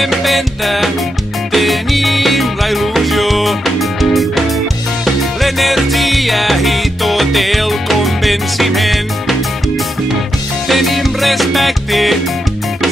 l'empenta, tenim la il·lusió, l'energia i tot el convenciment. Tenim respecte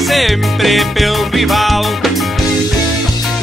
sempre pel rival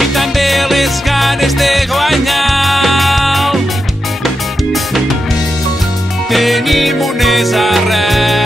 i també les ganes de guanyar. Tenim unes arrels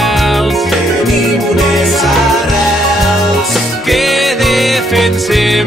defensem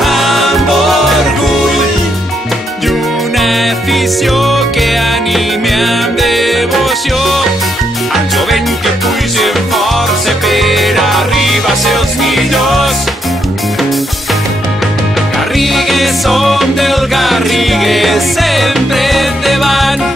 amb orgull i una afició que anime amb devoció. El jovent que puja força per arribar a ser els millors. Garrigues som del Garrigues sempre endavant.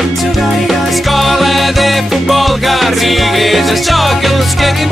Escola de futbol Garrigues això que els quedi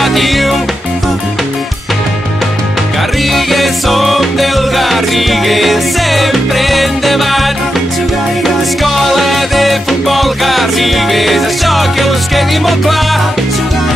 combatiu Garrigues som del Garrigues sempre endavant Escola de futbol Garrigues això que us quedi molt clar